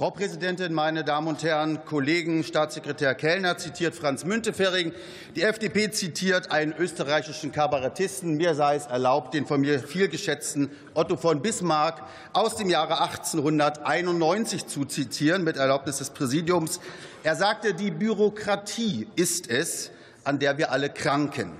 Frau Präsidentin, meine Damen und Herren Kollegen! Staatssekretär Kellner zitiert Franz Müntefering. Die FDP zitiert einen österreichischen Kabarettisten. Mir sei es erlaubt, den von mir viel geschätzten Otto von Bismarck aus dem Jahre 1891 zu zitieren, mit Erlaubnis des Präsidiums. Er sagte, die Bürokratie ist es, an der wir alle kranken.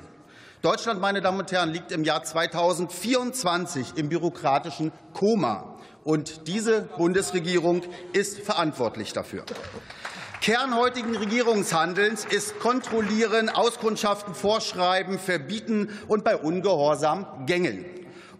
Deutschland, meine Damen und Herren, liegt im Jahr 2024 im bürokratischen Koma. Und diese Bundesregierung ist verantwortlich dafür. Kern heutigen Regierungshandelns ist Kontrollieren, Auskundschaften vorschreiben, verbieten und bei Ungehorsam gängeln.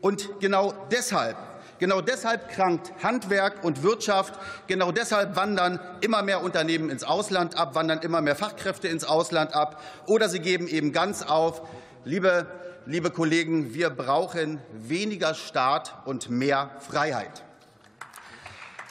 Und genau deshalb Genau deshalb krankt Handwerk und Wirtschaft. Genau deshalb wandern immer mehr Unternehmen ins Ausland ab, wandern immer mehr Fachkräfte ins Ausland ab. Oder sie geben eben ganz auf. Liebe, liebe Kollegen, wir brauchen weniger Staat und mehr Freiheit.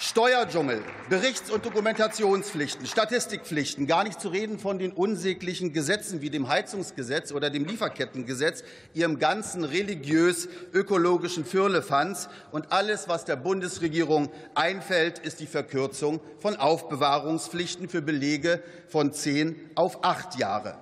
Steuerdschungel, Berichts- und Dokumentationspflichten, Statistikpflichten, gar nicht zu reden von den unsäglichen Gesetzen wie dem Heizungsgesetz oder dem Lieferkettengesetz, ihrem ganzen religiös-ökologischen Firlefanz. Und alles, was der Bundesregierung einfällt, ist die Verkürzung von Aufbewahrungspflichten für Belege von zehn auf acht Jahre.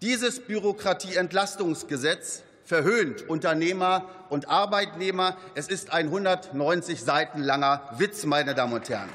Dieses Bürokratieentlastungsgesetz verhöhnt Unternehmer und Arbeitnehmer. Es ist ein 190 Seiten langer Witz, meine Damen und Herren.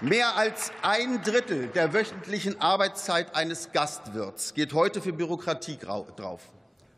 Mehr als ein Drittel der wöchentlichen Arbeitszeit eines Gastwirts geht heute für Bürokratie drauf.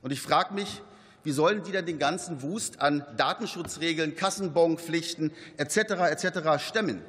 Und ich frage mich, wie sollen die denn den ganzen Wust an Datenschutzregeln, Kassenbonpflichten etc. etc. stemmen?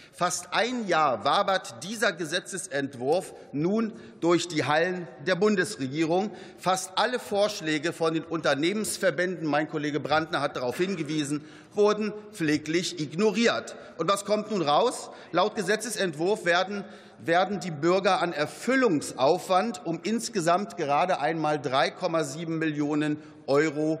Fast ein Jahr wabert dieser Gesetzentwurf nun durch die Hallen der Bundesregierung. Fast alle Vorschläge von den Unternehmensverbänden, mein Kollege Brandner hat darauf hingewiesen, wurden pfleglich ignoriert. Und was kommt nun raus? Laut Gesetzentwurf werden werden die Bürger an Erfüllungsaufwand um insgesamt gerade einmal 3,7 Millionen Euro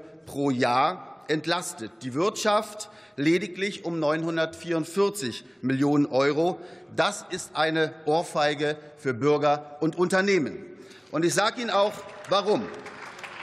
pro Jahr entlastet, die Wirtschaft lediglich um 944 Millionen Euro. Das ist eine Ohrfeige für Bürger und Unternehmen. Und ich sage Ihnen auch, warum.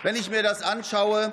Wenn ich mir das anschaue,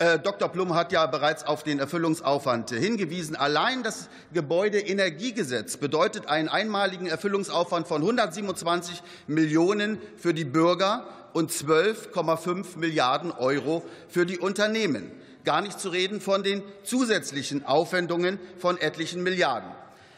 Dr. Plum hat ja bereits auf den Erfüllungsaufwand hingewiesen. Allein das Gebäudeenergiegesetz bedeutet einen einmaligen Erfüllungsaufwand von 127 Millionen für die Bürger und 12,5 Milliarden Euro für die Unternehmen. Gar nicht zu reden von den zusätzlichen Aufwendungen von etlichen Milliarden.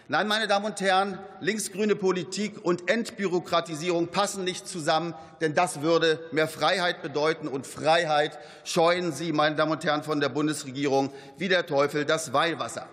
Nein, meine Damen und Herren, linksgrüne Politik und Entbürokratisierung passen nicht zusammen, denn das würde mehr Freiheit bedeuten. Und Freiheit scheuen Sie, meine Damen und Herren von der Bundesregierung, wie der Teufel das Weihwasser.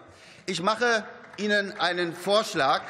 Ich mache Ihnen einen Vorschlag,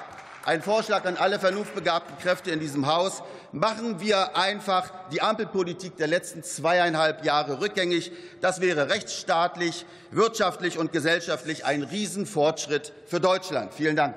ein Vorschlag an alle vernunftbegabten Kräfte in diesem Haus. Machen wir einfach die Ampelpolitik der letzten zweieinhalb Jahre rückgängig. Das wäre rechtsstaatlich, wirtschaftlich und gesellschaftlich ein Riesenfortschritt für Deutschland. Vielen Dank.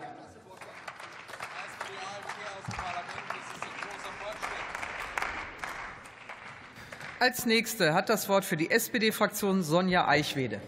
Als Nächste hat das Wort für die SPD-Fraktion Sonja Eichwede.